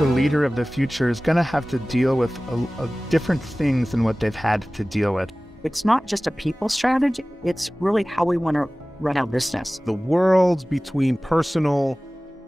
the leader of the future is going to have to deal with a, a different things than what they've had to deal with. It's not just a people strategy, it's really how we want to run our business. The worlds between personal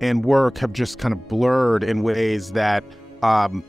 and work have just kind of blurred in ways that um,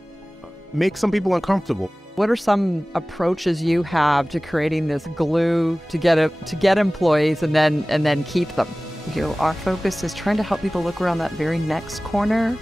make some people uncomfortable. What are some approaches you have to creating this glue to get a, to get employees and then and then keep them? You know, our focus is trying to help people look around that very next corner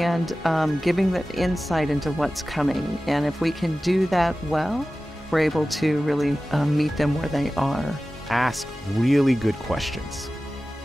and um, giving the insight into what's coming. And if we can do that well, we're able to really um, meet them where they are. Ask really good questions,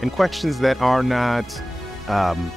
and questions that are not, um,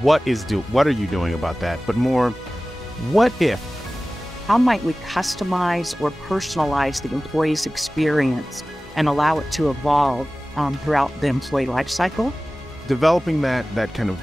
"What is do? What are you doing about that?" But more, "What if?" How might we customize or personalize the employee's experience and allow it to evolve um, throughout the employee life cycle? Developing that that kind of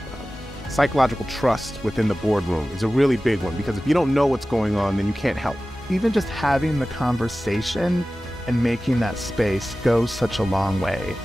psychological trust within the boardroom is a really big one because if you don't know what's going on, then you can't help. Even just having the conversation and making that space goes such a long way.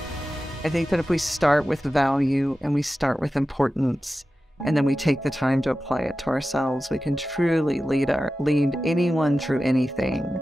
I think that if we start with value and we start with importance, and then we take the time to apply it to ourselves, we can truly lead our lead anyone through anything